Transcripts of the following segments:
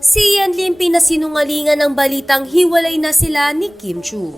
Si Yan Lim pinasinungalingan ng balitang hiwalay na sila ni Kim Chu.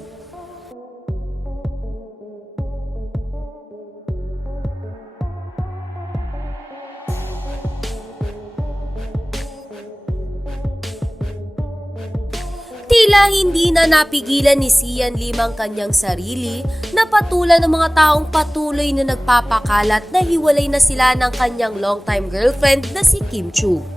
Tila hindi na napigilan ni Sian Lim ang kanyang sarili na patulan ng mga taong patuloy na nagpapakalat na hiwalay na sila ng kanyang longtime girlfriend na si Kim Chu.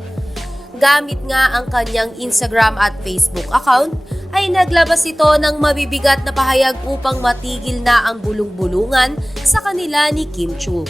Gamit nga ang kanyang Instagram at Facebook account, ay naglabas ito ng mabibigat na pahayag upang matigil na ang bulong-bulungan sa kanila ni Kim Chu.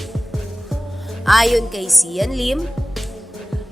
Ayon kay Sian Lim,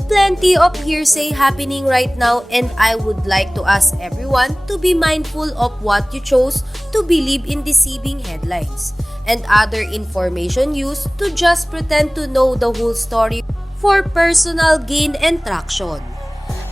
Plenty of hearsay happening right now and I would like to ask everyone to be mindful of what you chose to believe in deceiving headlines and other information used to just pretend to know the whole story for personal gain and traction.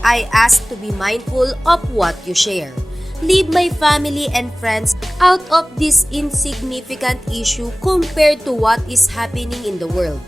I ask to be mindful of what you share. Leave my family and friends out of this insignificant issue compared to what is happening in the world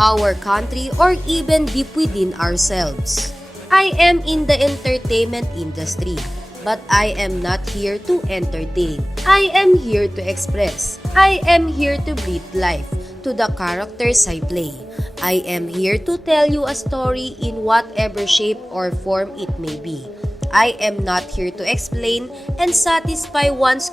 our country, or even deep within ourselves. I am in the entertainment industry, but I am not here to entertain. I am here to express. I am here to breathe life to the characters I play. I am here to tell you a story in whatever shape or form it may be. I am not here to explain and satisfy one's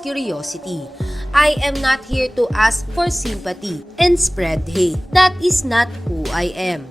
curiosity. I am not here to ask for sympathy and spread hate. That is not who I am.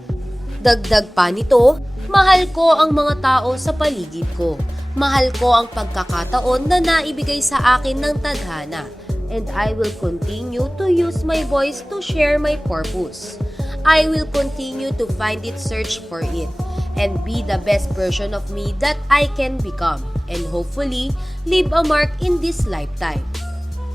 Dagdag pa nito, mahal ko ang mga tao sa paligid ko. Mahal ko ang pagkakataon na naibigay sa akin ng tadhana. And I will continue to use my voice to share my purpose. I will continue to find it, search for it, and be the best version of me that I can become. And hopefully, leave a mark in this lifetime.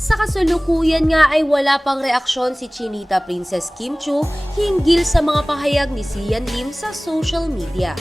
Sa kasalukuyan nga ay wala pang reaksyon si Chinita Princess Kim Chu hinggil sa mga pahayag ni Sian Lim sa social media.